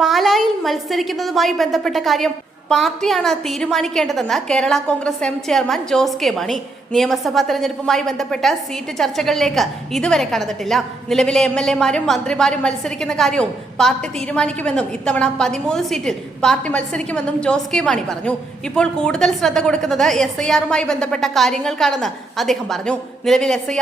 പാലായിൽ മത്സരിക്കുന്നതുമായി ബന്ധപ്പെട്ട കാര്യം പാർട്ടിയാണ് തീരുമാനിക്കേണ്ടതെന്ന് Kerala Congress M chairman Jose K Mani. നിയമസഭാ തെരഞ്ഞെടുപ്പുമായി ബന്ധപ്പെട്ട സീറ്റ് ചർച്ചകളിലേക്ക് ഇതുവരെ കടന്നിട്ടില്ല. നിലവിലെ എം എൽ എമാരും മന്ത്രിമാരും മത്സരിക്കുന്ന കാര്യവും പാർട്ടി തീരുമാനിക്കുമെന്നും ഇത്തവണ പതിമൂന്ന് സീറ്റിൽ പാർട്ടി മത്സരിക്കുമെന്നും ജോസ് കെ മാണി പറഞ്ഞു. ഇപ്പോൾ കൂടുതൽ ശ്രദ്ധ കൊടുക്കുന്നത് എസ് ഐ ആറുമായി ബന്ധപ്പെട്ട കാര്യങ്ങൾക്കാണെന്ന് അദ്ദേഹം പറഞ്ഞു. നിലവിൽ എസ് ഐ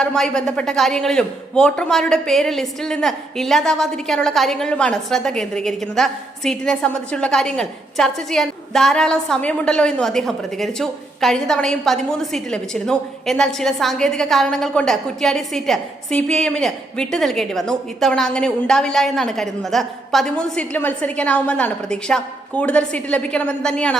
ആറുമായി ബന്ധപ്പെട്ട കാര്യങ്ങളിലും വോട്ടർമാരുടെ പേര് ലിസ്റ്റിൽ നിന്ന് ഇല്ലാതാവാതിരിക്കാനുള്ള കാര്യങ്ങളിലുമാണ് ശ്രദ്ധ കേന്ദ്രീകരിക്കുന്നത്. സീറ്റിനെ സംബന്ധിച്ചുള്ള കാര്യങ്ങൾ ചർച്ച ചെയ്യാൻ ധാരാളം സമയമുണ്ടല്ലോ എന്നും അദ്ദേഹം പ്രതികരിച്ചു. കഴിഞ്ഞ തവണയും പതിമൂന്ന് സീറ്റ് ലഭിച്ചിരുന്നു. എന്നാൽ ചില സാങ്കേതിക കാരണങ്ങൾ കൊണ്ട് Kuttiadi seat C P I എമ്മിന് വിട്ടു നൽകേണ്ടി വന്നു. ഇത്തവണ അങ്ങനെ ഉണ്ടാവില്ല എന്നാണ് കരുതുന്നത്. പതിമൂന്ന് സീറ്റിലും മത്സരിക്കാനാവുമെന്നാണ് പ്രതീക്ഷ. കൂടുതൽ സീറ്റ് ലഭിക്കണമെന്ന് തന്നെയാണ്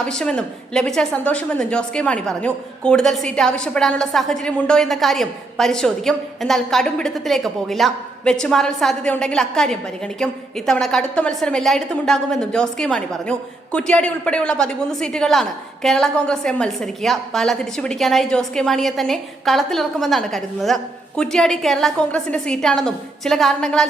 ആവശ്യമെന്നും ലഭിച്ചാൽ സന്തോഷമെന്നും ജോസ് കെ മാണി പറഞ്ഞു. കൂടുതൽ സീറ്റ് ആവശ്യപ്പെടാനുള്ള സാഹചര്യം ഉണ്ടോ എന്ന കാര്യം പരിശോധിക്കും. എന്നാൽ കടും പിടുത്തത്തിലേക്ക് പോകില്ല. വെച്ചുമാറൽ സാധ്യതയുണ്ടെങ്കിൽ അക്കാര്യം പരിഗണിക്കും. ഇത്തവണ കടുത്ത മത്സരം എല്ലായിടത്തും ഉണ്ടാകുമെന്നും ജോസ് കെ മാണി പറഞ്ഞു. കുറ്റ്യാടി ഉൾപ്പെടെയുള്ള പതിമൂന്ന് സീറ്റുകളാണ് കേരള കോൺഗ്രസ് എം മത്സരിക്കുക. പാല തിരിച്ചുപിടിക്കാനായി ജോസ് കെ മാണിയെ തന്നെ കളത്തിലിറക്കുമെന്നാണ് കരുതുന്നത്. കുറ്റ്യാടി കേരള കോൺഗ്രസിന്റെ സീറ്റാണെന്നും ചില കാരണങ്ങളാൽ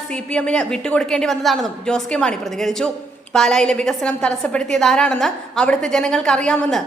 സി പി എമ്മിന് വിട്ടുകൊടുക്കേണ്ടി വന്നതാണെന്നും ജോസ് കെ മാണി പ്രതികരിച്ചു. പാലായിലെ വികസനം തടസ്സപ്പെടുത്തിയത് ആരാണെന്ന് അവിടുത്തെ ജനങ്ങൾക്ക് അറിയാമെന്ന്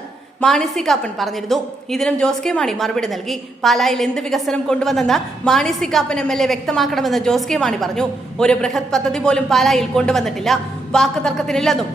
മാണി സി കാപ്പൻ പറഞ്ഞിരുന്നു. ഇതിനും ജോസ് കെ മാണി മറുപടി നൽകി. പാലായിൽ എന്ത് വികസനം കൊണ്ടുവന്നെന്ന് Mani C Kappan M L A വ്യക്തമാക്കണമെന്ന് ജോസ് കെ മാണി പറഞ്ഞു. ഒരു ബൃഹത് പദ്ധതി പോലും പാലായിൽ കൊണ്ടുവന്നിട്ടില്ല. വാക്ക് തർക്കത്തിനില്ലെന്നും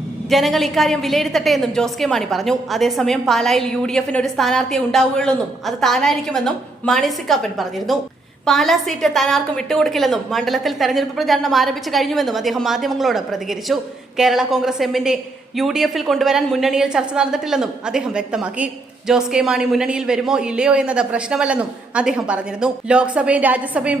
ജനങ്ങൾ ഇക്കാര്യം വിലയിരുത്തട്ടെ എന്നും ജോസ് കെ മാണി പറഞ്ഞു. അതേസമയം പാലായിൽ യു ഡി എഫിന് ഒരു സ്ഥാനാർത്ഥിയെ ഉണ്ടാവുകയുള്ളെന്നും അത് താനായിരിക്കുമെന്നും മാണി സി കാപ്പൻ പറഞ്ഞിരുന്നു. പാലാ സീറ്റ് താൻ ആർക്കും വിട്ടുകൊടുക്കില്ലെന്നും മണ്ഡലത്തിൽ തെരഞ്ഞെടുപ്പ് പ്രചാരണം ആരംഭിച്ചു കഴിഞ്ഞുവെന്നും അദ്ദേഹം മാധ്യമങ്ങളോട് പ്രതികരിച്ചു. കേരള കോൺഗ്രസ് എമ്മിന്റെ യു ഡി എഫിൽ കൊണ്ടുവരാൻ മുന്നണിയിൽ ചർച്ച നടന്നിട്ടില്ലെന്നും അദ്ദേഹം വ്യക്തമാക്കി. ജോസ് കെ മാണി മുന്നണിയിൽ വരുമോ ഇല്ലയോ എന്നത് പ്രശ്നമല്ലെന്നും അദ്ദേഹം പറഞ്ഞിരുന്നു. ലോക്സഭയും രാജ്യസഭയും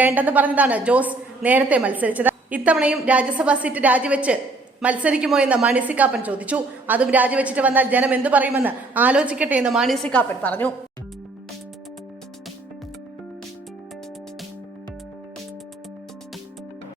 വേണ്ടെന്ന് പറഞ്ഞതാണ് ജോസ് നേരത്തെ മത്സരിച്ചത്. ഇത്തവണയും രാജ്യസഭാ സീറ്റ് രാജിവെച്ച് മത്സരിക്കുമോ എന്ന് മാണി സി കാപ്പൻ ചോദിച്ചു. അതും രാജിവെച്ചിട്ട് വന്നാൽ ജനം എന്തു പറയുമെന്ന് ആലോചിക്കട്ടെ എന്ന് മാണി സി കാപ്പൻ പറഞ്ഞു.